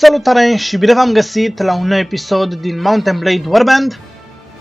Salutare și bine v-am găsit la un nou episod din Mountain Blade Warband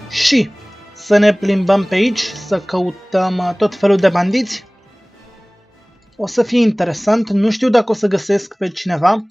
și să ne plimbăm pe aici, să căutăm uh, tot felul de bandiți. O să fie interesant, nu știu dacă o să găsesc pe cineva,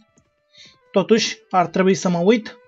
totuși ar trebui să mă uit.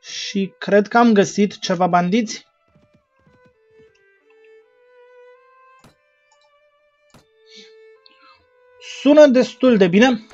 Și cred că am găsit ceva bandiți. Sună destul de bine.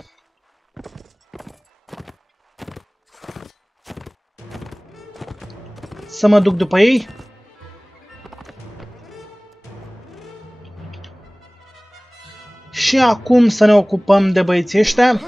Să mă duc după ei. Și acum să ne ocupăm de băieții ăștia.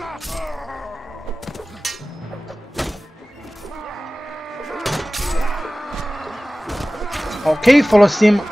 Ok, folosim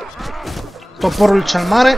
toporul cel mare.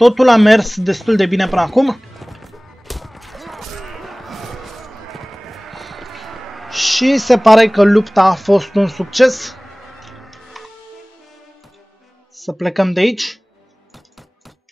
Totul a mers destul de bine până acum. Și se pare că lupta a fost un succes. Să plecăm de aici.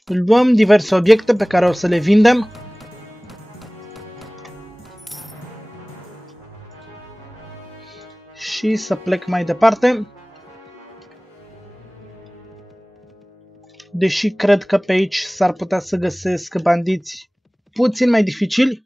Luăm diverse obiecte pe care o să le vindem. Și să plec mai departe. Deși cred că pe aici s-ar putea să găsesc bandiți puțin mai dificili.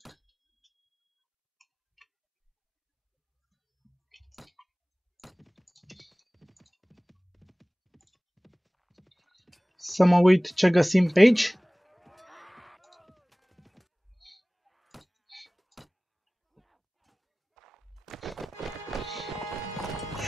Să mă uit ce găsim pe aici.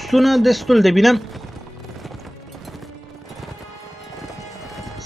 Sună destul de bine.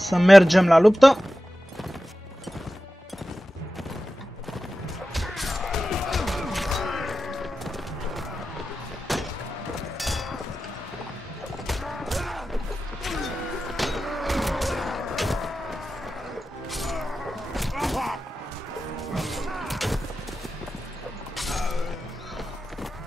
Să mergem la luptă.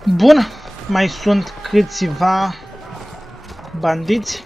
Bun, mai sunt câțiva bandiți.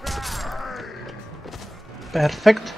Perfect.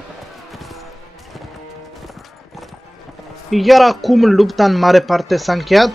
Iar acum lupta în mare parte s-a încheiat.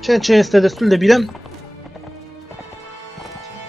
Ceea ce este destul de bine.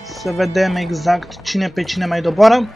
Să vedem exact cine pe cine mai doboară.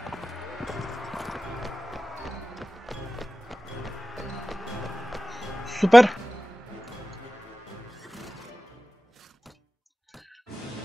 Super.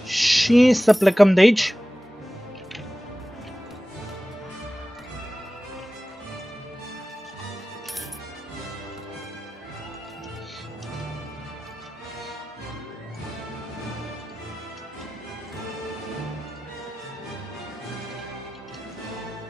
Și să plecăm de aici.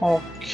Ok.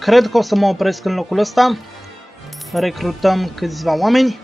Cred că o să mă opresc în locul ăsta. Recrutăm câțiva oameni.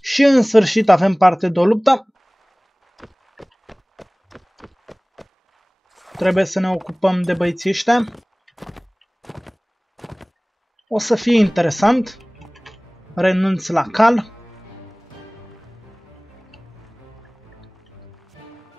Și în sfârșit avem parte de o luptă. Trebuie să ne ocupăm de băieții ăștia. O să fie interesant. Renunț la cal.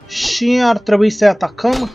Și ar trebui să-i atacăm.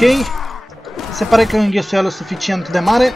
Ok. Se pare că e o înghesuială suficient de mare.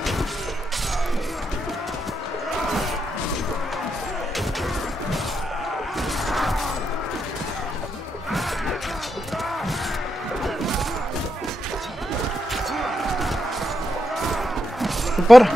Super.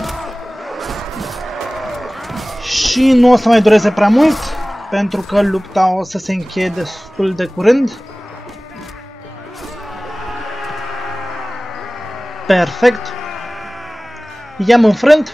Și nu o să mai dureze prea mult, pentru că lupta o să se încheie destul de curând. Perfect. I-am înfrânt.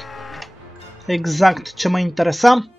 Exact ce mă interesa.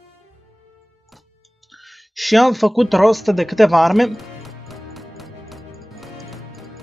Și am făcut rost de câteva arme.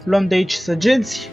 Luăm de aici săgeți.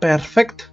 Perfect.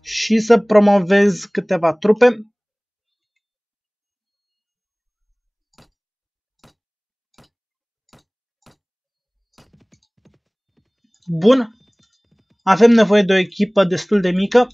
Și să promovez câteva trupe. Bun. Avem nevoie de o echipă destul de mică.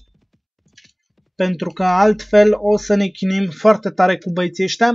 Pentru că altfel o să ne chinuim foarte tare cu băieții ăștia.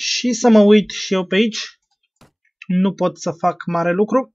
Și să mă uit și eu pe aici. Nu pot să fac mare lucru.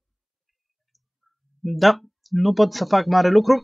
Da, nu pot să fac mare lucru.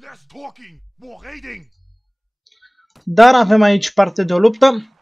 Dar avem aici parte de o luptă.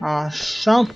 Așa.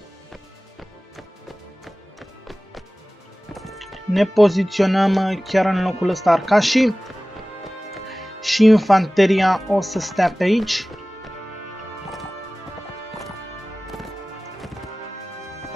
Ne poziționăm chiar în locul ăsta arcașii. Și infanteria o să stea pe aici.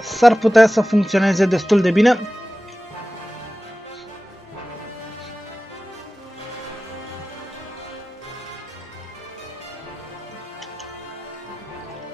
S-ar putea să funcționeze destul de bine.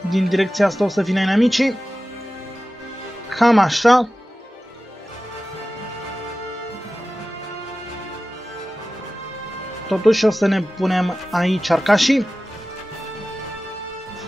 Din direcția asta o să vină inamicii. Cam așa. Totuși o să ne punem aici arcașii.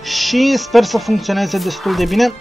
Și sper să funcționeze destul de bine.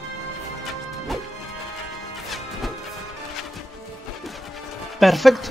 Perfect.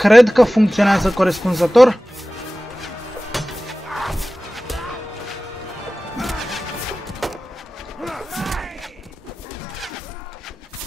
Cred că funcționează corespunzător.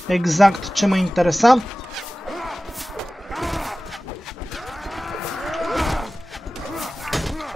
Exact ce mă interesa.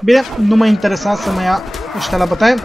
Bine, nu mă interesa să mă ia ăștia la bătaie.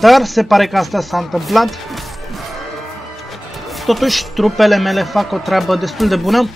Dar se pare că asta s-a întâmplat. Totuși, trupele mele fac o treabă destul de bună.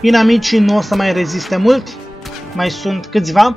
Inamicii nu o să mai reziste mult. Mai sunt câțiva.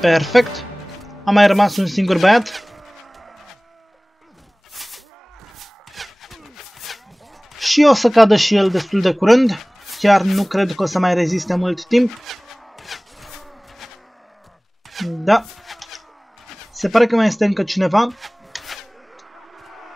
Perfect. A mai rămas un singur băiat. Și o să cadă și el destul de curând. Chiar nu cred că o să mai reziste mult timp. Da. Se pare că mai este încă cineva.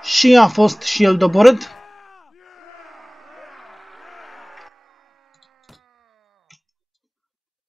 Și a fost și el doborât.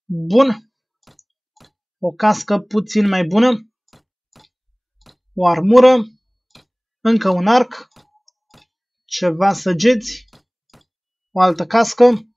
Bun. O cască puțin mai bună. O armură. Încă un arc. Ceva săgeți. O altă cască.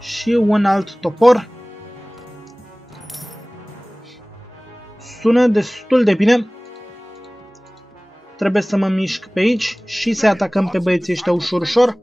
Și un alt topor. Sună destul de bine. Trebuie să mă mișc pe aici și să atacăm pe băieții ăștia ușor,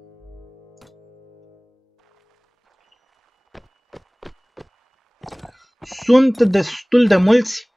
Sunt destul de mulți.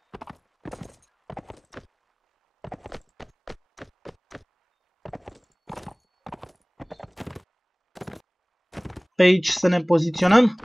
Pe aici să ne poziționăm.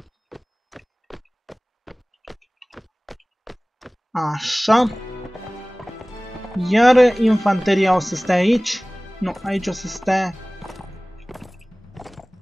Așa. Iar infanteria o să stea aici. Nu, aici o să stea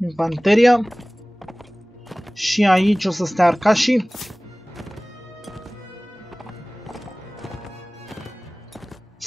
infanteria. Și aici o să stea arcașii.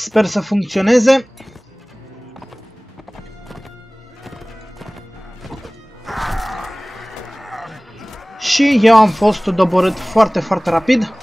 Sper să funcționeze. Și eu am fost doborât foarte, foarte rapid.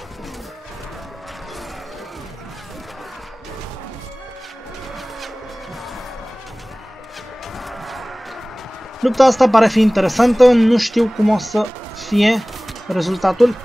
Lupta asta pare fi interesantă, nu știu cum o să fie rezultatul.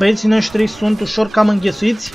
Băieții noștri sunt ușor cam înghesuiți.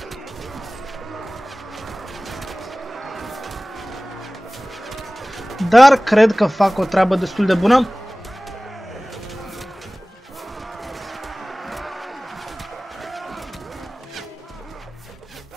Dar cred că fac o treabă destul de bună.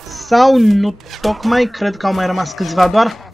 Sau nu tocmai, cred că au mai rămas câțiva doar.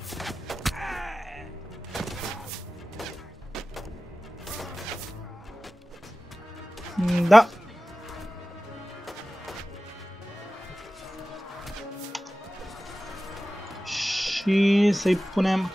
Și să-i punem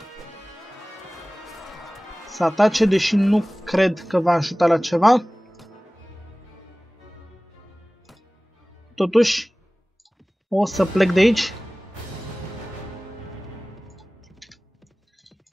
să atace, deși nu cred că va ajuta la ceva. Totuși, o să plec de aici.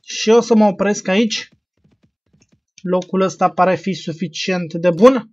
Și o să mă opresc aici. Locul ăsta pare fi suficient de bun.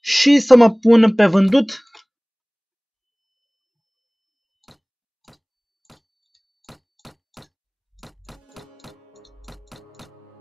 Și să mă pun pe vândut.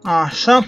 Așa.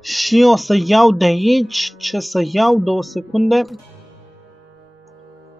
Și o să iau de aici, ce să iau, două secunde.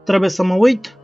Trebuie să mă uit.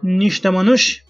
Niște mănuși.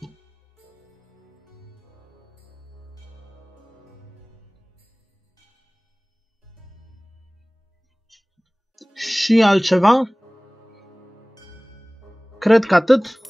Și altceva. Cred că atât.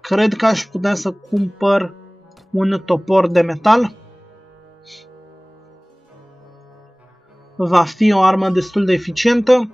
Cred că aș putea să cumpăr un topor de metal. Va fi o armă destul de eficientă.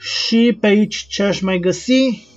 Și pe aici ce aș mai găsi?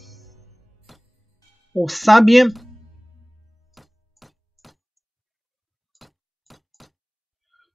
O sabie.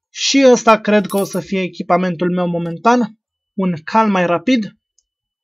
Și ăsta cred că o să fie echipamentul meu momentan. Un cal mai rapid.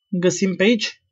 Găsim pe aici.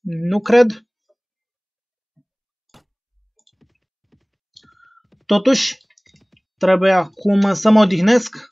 Nu cred. Totuși, trebuie acum să mă odihnesc.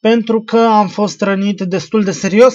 Pentru că am fost rănit destul de serios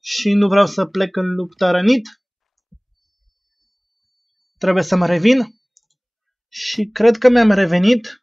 și nu vreau să plec în luptă rănit. Trebuie să mă revin. Și cred că mi-am revenit.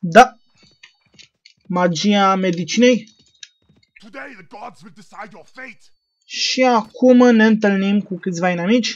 Da. Magia medicinei. Și acum ne întâlnim cu câțiva inamici.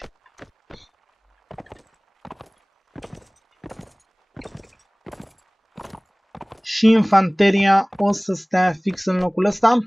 Și infanteria o să stea fix în locul ăsta.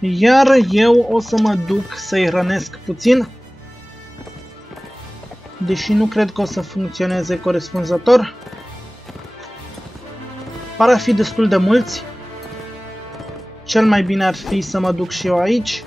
Iar eu o să mă duc să-i rănesc puțin. Deși nu cred că o să funcționeze corespunzător. Par a fi destul de mulți. Cel mai bine ar fi să mă duc și eu aici.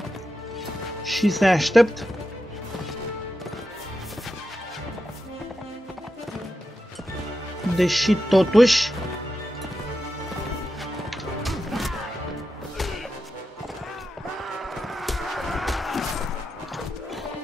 Și să-i aștept. Deși totuși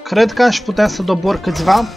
Cred că aș putea să dobor câțiva.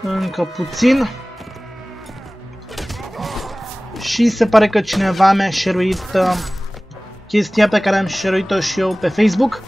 Încă puțin. Și se pare că cineva mi-a șeruit uh, chestia pe care am șeruit-o și eu pe Facebook.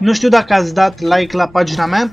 Nu știu dacă ați dat like la pagina mea,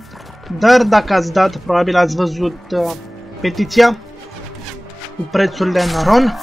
dar dacă ați dat, probabil ați văzut uh, petiția cu prețurile în ron.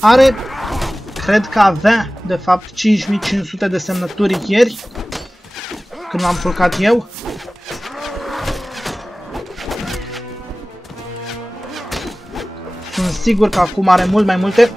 Are, cred că avea, de fapt, 5500 de semnături ieri, când m-am culcat eu. Sigur că acum are mult mai multe.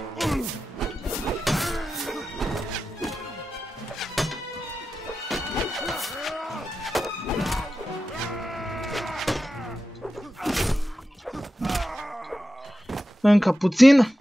Încă puțin.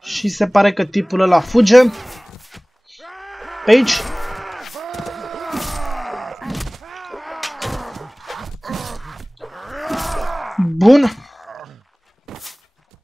Și se pare că tipul ăla fuge. Pe aici. Bun.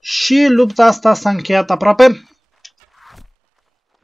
Și lupta asta s-a încheiat aproape.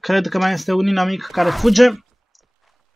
Cred că mai este un inamic care fuge.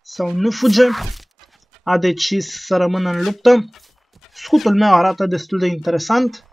Sau nu fuge. A decis să rămână în luptă. Scutul meu arată destul de interesant.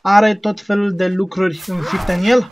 Are tot felul de lucruri înfipte în el.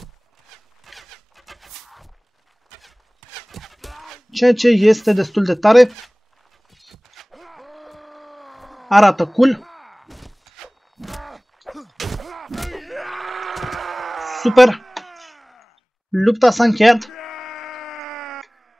Ceea ce este destul de tare. Arată cool. Super. Lupta s-a încheiat.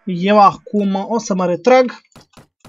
Eu acum o să mă retrag.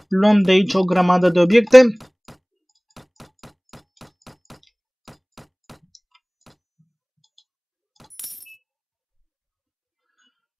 Luăm de aici o grămadă de obiecte.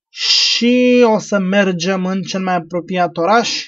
Și o să mergem în cel mai apropiat oraș,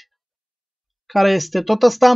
care este tot asta.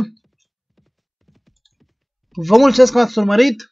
Vă mulțumesc că m-ați urmărit,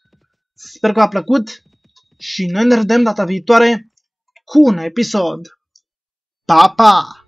sper că v-a plăcut și noi ne vedem data viitoare cu un episod. Pa, pa!